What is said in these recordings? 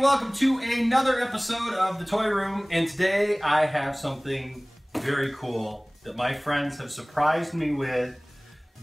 welcome to another episode of The Toy Room. And today I have something very cool that my friends have surprised me with.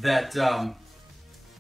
That, um,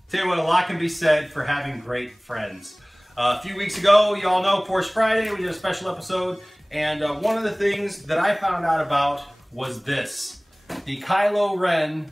tell you what, a lot can be said for having great friends. Uh, a few weeks ago, you all know Force Friday, we did a special episode. And uh, one of the things that I found out about was this the Kylo Ren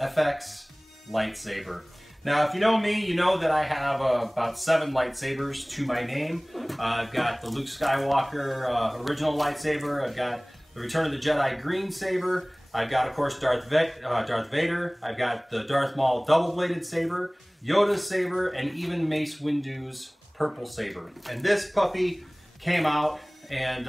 FX lightsaber. Now, if you know me, you know that I have uh, about seven lightsabers to my name. Uh, I've got the Luke Skywalker uh, original lightsaber. I've got the Return of the Jedi green saber. I've got, of course, Darth, uh, Darth Vader. I've got the Darth Maul double-bladed saber, Yoda's saber, and even Mace Windu's purple saber. And this puppy came out, and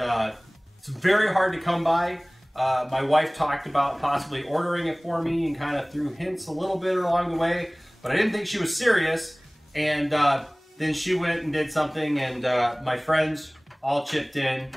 uh, it's very hard to come by. Uh, my wife talked about possibly ordering it for me and kind of threw hints a little bit along the way, but I didn't think she was serious. And uh, then she went and did something, and uh, my friends all chipped in.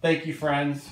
Thank you, friends.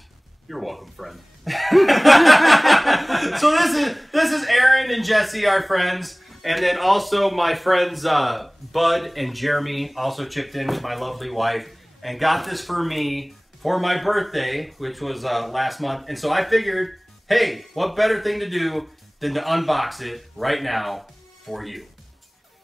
You're welcome, friend. so this is this is Aaron and Jesse, our friends, and then also my friends uh, Bud and Jeremy also chipped in with my lovely wife and got this for me for my birthday, which was uh, last month. And so I figured, hey, what better thing to do than to unbox it right now for you.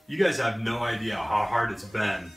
You guys have no idea how hard it's been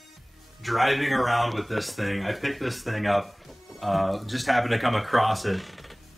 driving around with this thing. I picked this thing up, uh, just happened to come across it.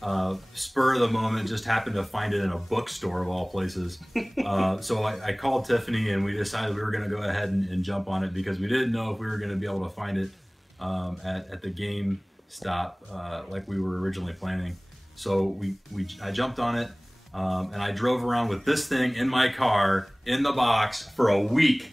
Uh, spur of the moment, just happened to find it in a bookstore of all places. Uh, so I, I, called Tiffany and we decided we were going to go ahead and, and, jump on it because we didn't know if we were going to be able to find it um, at, at the game stop uh, like we were originally planning. So we, we I jumped on it um, and I drove around with this thing in my car in the box for a week.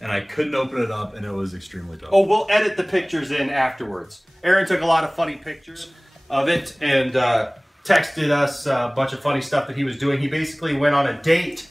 And I couldn't open it up, and it was extremely tough. Oh, we'll edit the pictures in afterwards. Aaron took a lot of funny pictures of it and uh, texted us a bunch of funny stuff that he was doing. He basically went on a date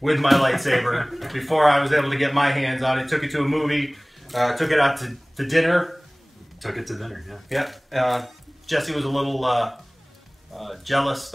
with my lightsaber before I was able to get my hands on it. Took it to a movie, uh, took it out to, to dinner, Took it to dinner, yeah. Yep. Uh, Jesse was a little uh, uh, jealous.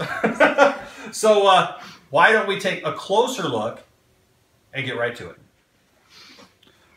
so uh, why don't we take a closer look and get right to it?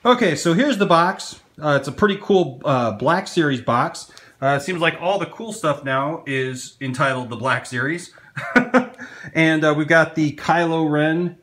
Okay, so here's the box. Uh, it's a pretty cool uh, Black Series box. it seems like all the cool stuff now is entitled the Black Series. and we've got the Kylo Ren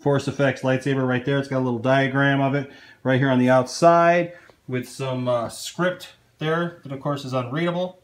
Force Effects lightsaber right there. It's got a little diagram of it right here on the outside with some script there that of course is unreadable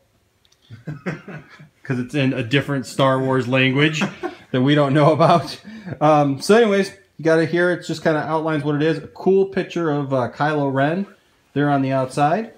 because it's in a different Star Wars language that we don't know about. Um, so anyways, you got it here. It just kind of outlines what it is. A cool picture of uh, Kylo Ren there on the outside,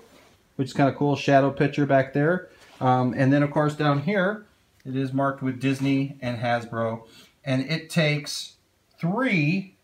which is kind of cool. Shadow picture back there. Um, and then of course down here, it is marked with Disney and Hasbro. And it takes three,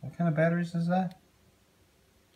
what kind of batteries is that?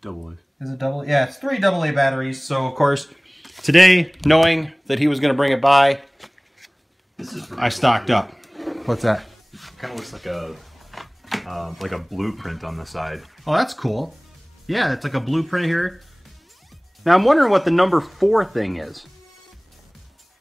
Double A. Is it double? Yeah, it's three double A batteries. So of course, today, knowing that he was going to bring it by, this is I stocked up. What's that? Kind of looks like a um, like a blueprint on the side. Oh, that's cool. Yeah, it's like a blueprint here. Now I'm wondering what the number four thing is.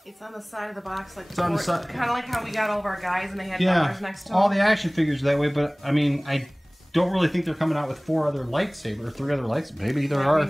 It's on the side of the box, like it's on the side. Kind of like how we got all of our guys and they had yeah, numbers next to them. all the action figures that way. But I mean, I don't really think they're coming out with four other lightsabers, three other lightsabers. Maybe there are.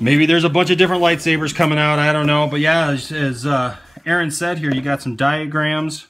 Maybe there's a bunch of different lightsabers coming out. I don't know. But yeah, as, as uh, Aaron said here, you got some diagrams.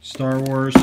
Star Wars.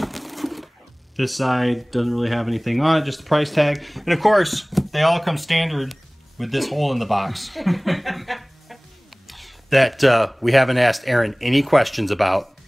This side doesn't really have anything on it, just the price tag. And of course, they all come standard with this hole in the box. that uh, we haven't asked Aaron any questions about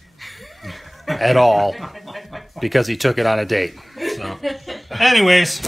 at all because he took it on a date. So, anyways,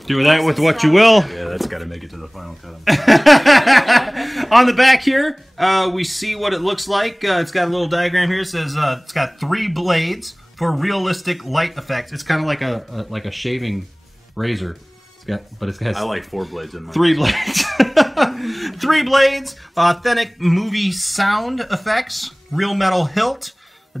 do that with what you will. Yeah, that's got to make it to the final cut. on the back here, uh, we see what it looks like. Uh, it's got a little diagram here. It says uh, it's got three blades for realistic light effects. It's kind of like a, a, like a shaving razor. It's got, but it has. I like four blades in mine. Three blades. three blades. Authentic movie sound effects. Real metal hilt. A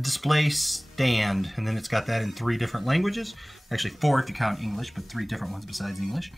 display stand. And then it's got that in three different languages. Actually, four if you count English, but three different ones besides English.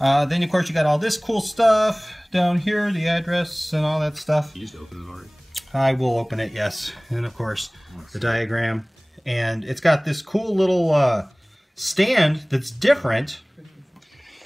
Uh, then, of course, you got all this cool stuff down here, the address and all that stuff. You just open it already? I will open it, yes. And, of course, the diagram. And it's got this cool little uh, stand that's different.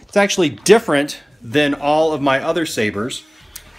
It's actually different than all of my other sabers.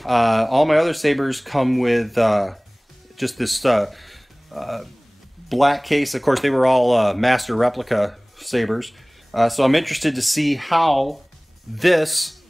Uh, all my other sabers come with uh, just this uh, black case. Of course, they were all uh, master replica sabers. Uh, so I'm interested to see how this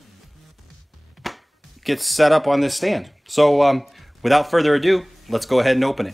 gets set up on this stand. So um, without further ado, let's go ahead and open it.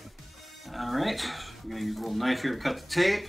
All right, I'm gonna use a little knife here to cut the tape.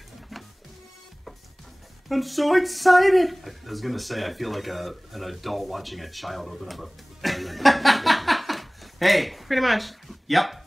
I'm so excited. I was gonna say, I feel like a, an adult watching a child open up a hey. Pretty much. Yep.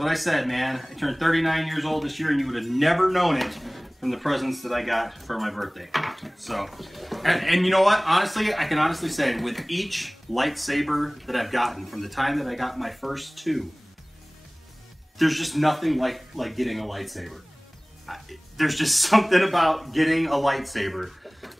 What I said, man. I turned 39 years old this year and you would have never known it from the presents that I got for my birthday. So, and, and, you know what? Honestly, I can honestly say with each lightsaber that I've gotten from the time that I got my first two, there's just nothing like like getting a lightsaber. I, there's just something about getting a lightsaber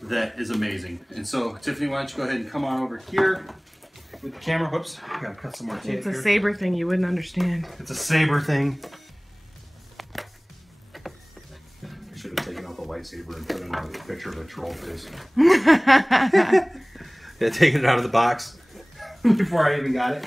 that is amazing. And so, Tiffany, why don't you go ahead and come on over here with the camera. Whoops, I gotta cut some more tape It's a here. saber thing you wouldn't understand. It's a saber thing. I should have taken out the lightsaber and put in a picture of a troll face. yeah, taking it out of the box before I even got it.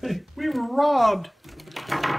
Hey, we were robbed.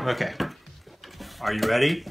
Okay. Are you ready?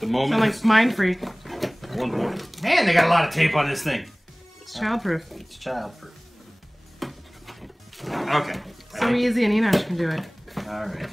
The moment. Sound like Mindfreak. One more. Man, they got a lot of tape on this thing. It's childproof. It's childproof. Okay. So easy and Enosh can do it. All right.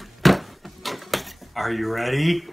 Are you ready?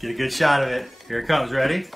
Get a good shot of it. Here it comes. Ready?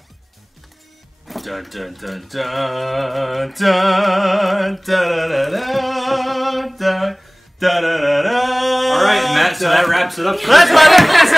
Dun dun dun dun dun dun dun dun dun. Da, da, da, da, All right, Matt. So that wraps it up. That's my this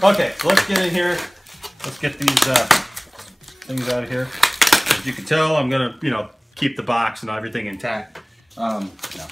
episode. okay, so let's get in here. Let's get these uh, things out of here. As you can tell, I'm gonna, you know, keep the box and everything intact. Um, no.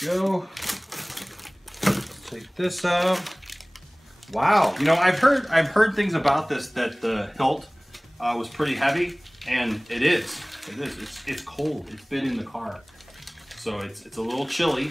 Go take this out. Wow, you know I've heard I've heard things about this that the hilt uh, was pretty heavy, and it is. It is. It's it's cold. It's been in the car, so it's it's a little chilly.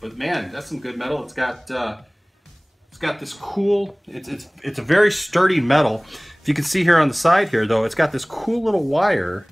But man, that's some good metal. It's got uh, got this cool. It's it's it's a very sturdy metal. If you can see here on the side here, though, it's got this cool little wire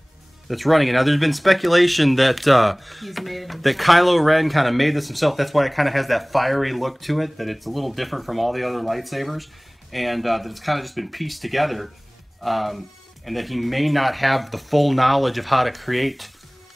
that's running it. Now, there's been speculation that uh, that Kylo Ren kind of made this himself. That's why it kind of has that fiery look to it. That it's a little different from all the other lightsabers, and uh, that it's kind of just been pieced together. Um, and that he may not have the full knowledge of how to create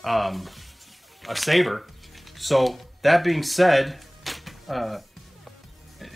um, a saber. So that being said, uh,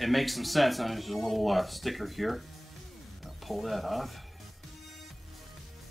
it, makes some sense. Now there's a little uh, sticker here. I'll pull that off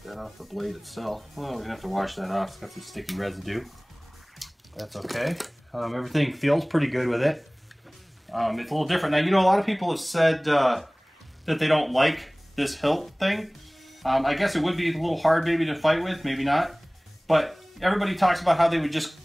that off the blade itself. Well, we're gonna have to wash that off. It's got some sticky residue. That's okay. Um, everything feels pretty good with it. Um, it's a little different. Now, you know, a lot of people have said uh, that they don't like this hilt thing. Um, I guess it would be a little hard maybe to fight with, maybe not. But everybody talks about how they would just,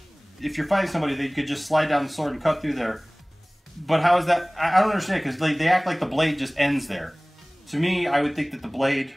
if you're fighting somebody, they could just slide down the sword and cut through there. But how is that? I don't understand because they, they act like the blade just ends there. To me, I would think that the blade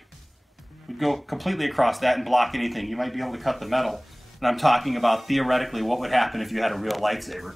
would go completely across that and block anything. You might be able to cut the metal. And I'm talking about theoretically what would happen if you had a real lightsaber.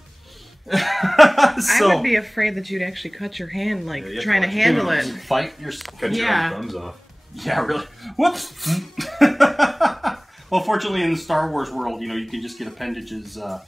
so, I would be afraid that you'd actually cut your hand, like yeah, trying to, to handle it. Fight your cut yeah. your thumbs off. Yeah, really. Whoops. well, fortunately, in the Star Wars world, you know, you can just get appendages uh,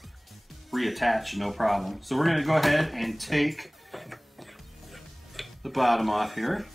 reattached, no problem. So we're going to go ahead and take the bottom off here.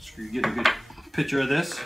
So you're a good picture of this.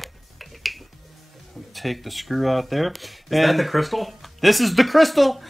Take the screw out there. Is and that the crystal? This is the crystal.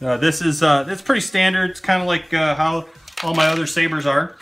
Uh, this is uh, it's pretty standard. It's kind of like uh, how all my other sabers are.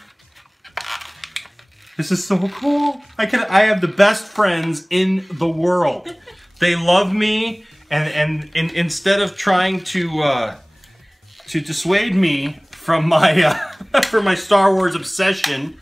This is so cool. I can I have the best friends in the world. They love me, and and, and instead of trying to uh, to dissuade me from my uh, from my Star Wars obsession,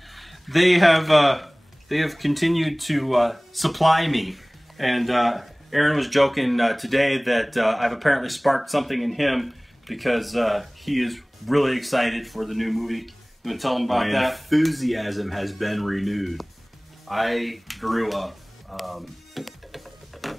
they have uh, they have continued to uh, supply me. And uh, Aaron was joking uh, today that uh, I've apparently sparked something in him because uh, he is really excited for the new movie. You want to tell him about My that? enthusiasm has been renewed. I grew up um,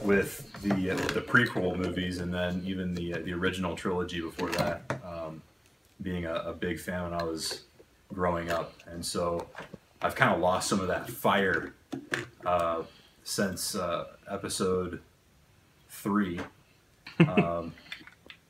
with the uh, the prequel movies and then even the the original trilogy before that. Um, being a, a, big fan when I was growing up, and so I've kind of lost some of that fire uh, since uh, episode three, um,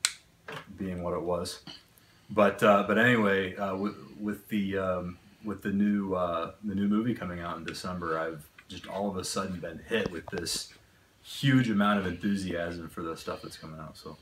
being what it was. But uh, but anyway, uh, with, with the um, with the new uh, the new movie coming out in December, I've just all of a sudden been hit with this huge amount of enthusiasm for the stuff that's coming out. So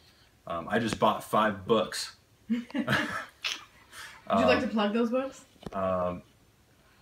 um, I just bought five books. Would you like to plug those books? Um,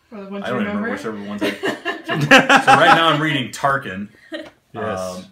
For the ones I don't even remember? remember whichever ones I. so right now I'm reading Tarkin, Yes. um,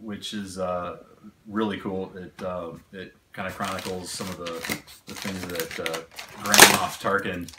which is uh, really cool. It um it kind of chronicles some of the, the things that uh, Grand Moff Tarkin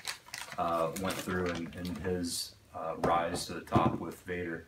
uh, went through in, in his uh, rise to the top with Vader.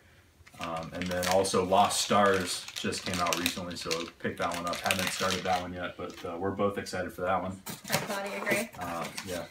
Um, and then also Lost Stars just came out recently, so picked that one up. Haven't started that one yet, but uh, we're both excited for that one. By Claudia Gray. Uh, yeah,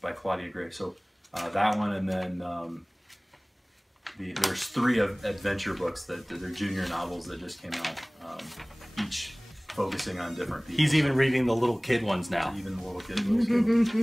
by Claudia Gray. So uh, that one, and then um, the, there's three of adventure books that, that they're junior novels that just came out, um, each focusing on different people. He's even reading the little kid ones now. even the little kid books.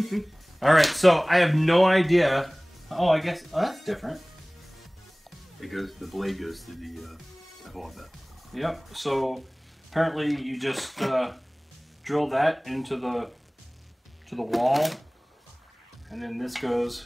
too. All right, so I have no idea. Oh, I guess oh, that's different. It goes. The blade goes to the. Uh, I bought that. Yep. So apparently you just uh, drill that into the to the wall, and then this goes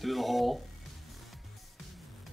through the hole,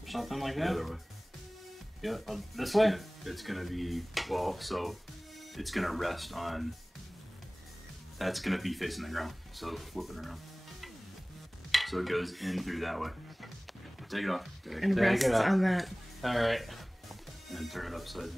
or something like The that. other way. Yeah, uh, this way. It's gonna be well. So it's gonna rest on. That's gonna be facing the ground. So flip it around. So it goes in through that way. Take it off. Take it. And There you rests go. on that. All right. and then turn it upside down.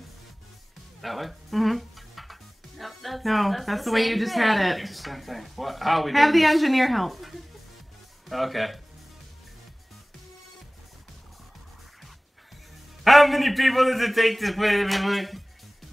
That way. Mm-hmm. No, that's, No, that's, the, way you same just thing. had It's it. the same thing. What? How are we Have the this? engineer help. Okay. How many people does it take to put it in like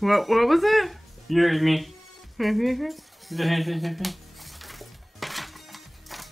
What? What was it? you and me?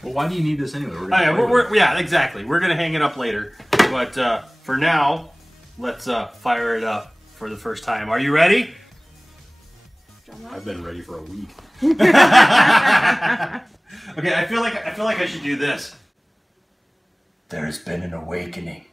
Well, why do you need this anyway? We're gonna yeah, we're, we're, yeah, exactly. We're gonna hang it up later, but uh, for now, let's uh, fire it up for the first time. Are you ready? I've been ready for a week. Okay, I feel like I feel like I should do this. There has been an awakening.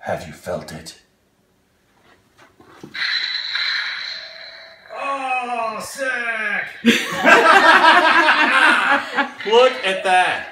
Have you felt it? Oh, sick! Look at that.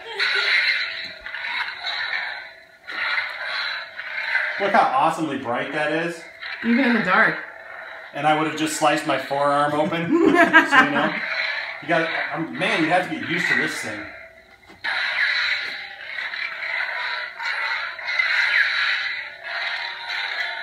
Look how awesomely bright that is. Even in the dark. And I would have just sliced my forearm open. so you know. You got um, man, you have to get used to this thing.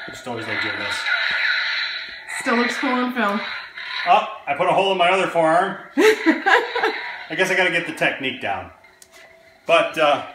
Just always like doing this. Still looks cool on film. Oh, I put a hole in my other forearm. I guess I gotta get the technique down. But uh,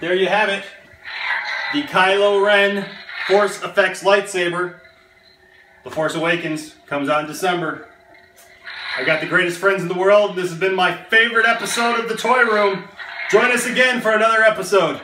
there you have it. The Kylo Ren Force Effects lightsaber. The Force Awakens comes out in December. I got the greatest friends in the world. This has been my favorite episode of the Toy Room. Join us again for another episode.